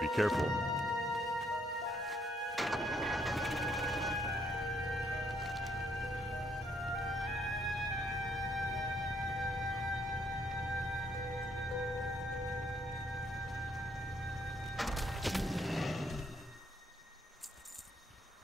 Be careful.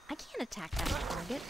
I can't attack that target.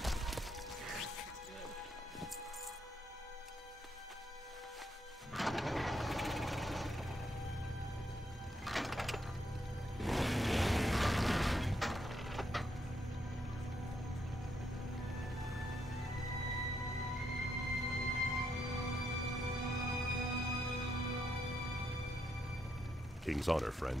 King's honor, friend.